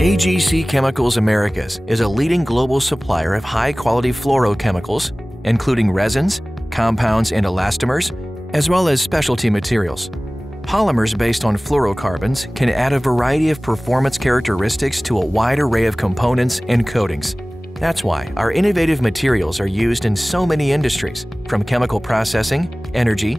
AGC Chemicals Americas is a leading global supplier of high-quality fluorochemicals, including resins, compounds, and elastomers, as well as specialty materials. Polymers based on fluorocarbons can add a variety of performance characteristics to a wide array of components and coatings. That's why our innovative materials are used in so many industries, from chemical processing, energy,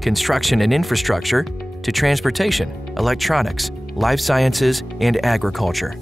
construction and infrastructure, to transportation, electronics, life sciences, and agriculture.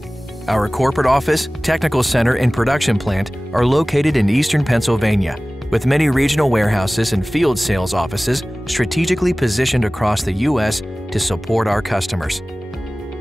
Our corporate office, technical center, and production plant are located in eastern Pennsylvania, with many regional warehouses and field sales offices strategically positioned across the U.S. to support our customers.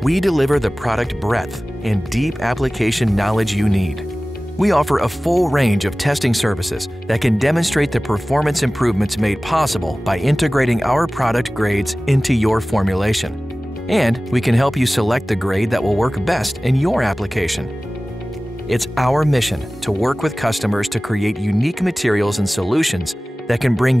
We deliver the product breadth and deep application knowledge you need. We offer a full range of testing services that can demonstrate the performance improvements made possible by integrating our product grades into your formulation. And we can help you select the grade that will work best in your application. It's our mission to work with customers to create unique materials and solutions that can bring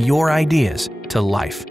your ideas to life.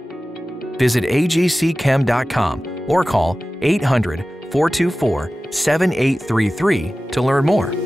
Visit agcchem.com or call 800 424 7833 to learn more.